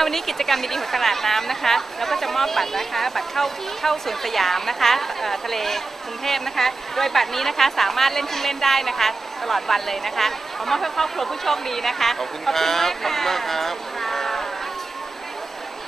ค่ะวันนี้กิจกรรมดีๆของตลาดน้ำนะคะแล้วก็จะมอบบัตรนะคะ บัตรเข้าเข้าสวนสยามนะคะเอ่อทะเลกรุงเทพนะคะ โดยบัตรนี้นะคะสามารถเล่นเครื่องเล่นได้นะคะ ตลอดวันเลยนะคะขอมอบให้ครอบครัวผู้โชคดีนะคะขอบคุณครับมากขอบคุณมากครับ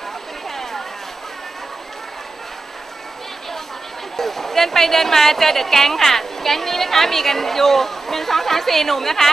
ขอบคุณค่ะเดินไปเดินมาเจอเดอะแก๊งค่ะ แก๊งนี้นะคะมีกันอยู่หนึ่งสองสามสี่หนุ่มนะคะ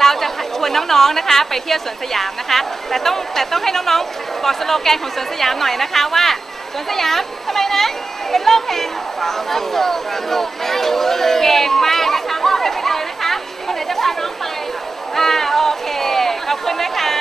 เราจะชวนน้องๆนะคะ ไปเที่ยวสวนสยามนะคะ แต่ต้องแต่ต้องให้น้องๆบอกสโลแกนของสวนสยามหน่อยนะคะว่าสวนสยามทำไมนะ เป็นโลกแห่งเก่งมากนะคะมอบให้ไปเลยนะคะคนไหนจะพาน้องไปอ่าโอเคขอบคุณนะคะ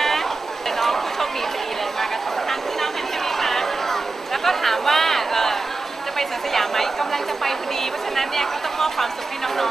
แต่น้องผู้โชคดีพอดีเลยมากันสองท่านพี่น้องกันใช่ไหมคะแล้วก็ถามว่าเออจะไปสวนสยามไหมกำลังจะไปพอดีเพราะฉะนั้นเนี่ยก็ต้องมอบความสุขให้น้อ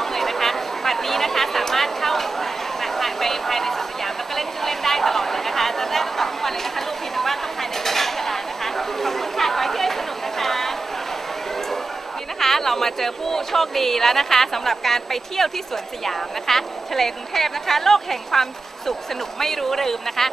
งๆ เรามาเจอผู้โชคดีแล้วนะคะสำหรับการไปเที่ยวที่สวนสยามนะคะทะเลกรุงเทพนะคะ โลกแห่งความสุขสนุกไม่รู้ลืมนะคะ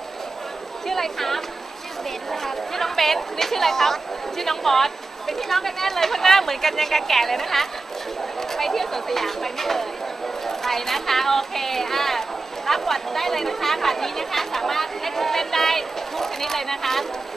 ชื่ออะไรครับชื่อเบนครับชื่อน้องเบนนี่ชื่ออะไรครับ ชื่อน้องบอสเป็นพี่น้องกันแน่เลยเพราะหน้าเหมือนกันยังกะแก่เลยนะคะ ไปเที่ยวสวนสยามไปไม่เลยไปนะคะโอเคอ่ารับบัตรได้เลยนะคะบัตรนี้นะคะสามารถเล่นเล่นได้ทุกชนิดเลยนะคะ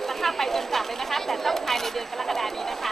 ราคาไปจนกลับเลยนะคะ แต่ต้องภายในเดือนกรกฎานี้นะคะ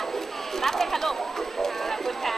รับเลยค่ะลูก ขอบคุณค่ะ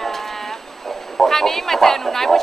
คราวนี้มาเจอหนูน้อยผู้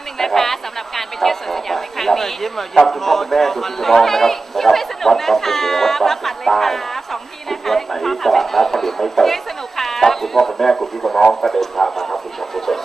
โชคดีอีกท่านหนึ่งนะคะสำหรับการไปเที่ยวสวนสยามในครั้งนี้ครับคุณพ่อคุณแม่คุณพี่น้องนะครับยิ้นะมครับให้สนุวักดนะบางคะขุนเหนือวัดบางรับขุบัตนรเลยใต้ค่ะสองที่นะคะวัดไหนตลาดนัดผลิตไม่เปิดเที่ยวให้สนุกค่ะครับคุณพ่อคุณแม่คุณพี่น้องก็เดินทางมาครับคุณผู้ชมทุกท่าน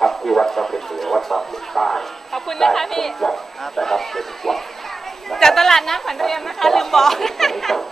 ครับที่วัดบางขุนเหนือวัดบางขุนใต้ขอบคุณได้นะคะทุพี่กวันนะครับเป็นวันนะคจารักบตลาดน้ำขวัญเรียมนะคะลืมบอกไม่เปิด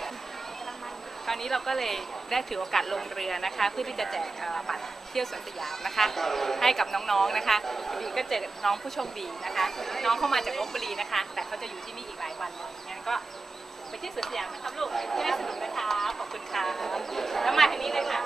คราวนี้เราก็เลยได้ถือโอกาสลงเรือนะคะ เพื่อที่จะแจกเอ่อบัตรเที่ยวสวนสยามนะคะ ให้กับน้องๆนะคะดี ก็เจอน้องผู้โชคดีนะคะ น้องเข้ามาจากลบบุรีนะคะ แต่เขาจะอยู่ที่นี่อีกหลายวันเลยงั้นก็ไปที่สวนสยามนะครับลูกที่ได้สนุกนะคะขอบคุณค่ะแล้วมาทางนี้เลยค่ะ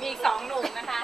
มีอีกสองหนุ่มนะคะ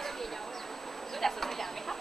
รู้จักสวนสยามไหมครับ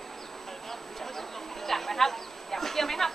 รู้จักไหมครับ อยากไปเที่ยวไหมครับ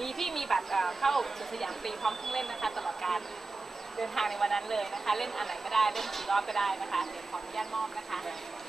มีพี่มีบัตรเอ่อเข้าสวนสยามฟรีพร้อมเครื่องเล่นนะคะ ตลอดการ เดินทางในวันนั้นเลยนะคะ เล่นอันไหนก็ได้เล่นกี่รอบก็ได้นะคะเดี๋ยวขออนุญาตมอบนะคะ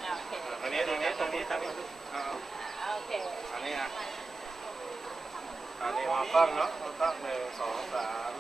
อ่าโอเคตรงนี้ตรงนี้ตรงนี้ตรงนี้อ่าอ่าโอเคอันนี้อะอันนี้มองกล้องเนาะมองกล้องหนึ่งสองสาม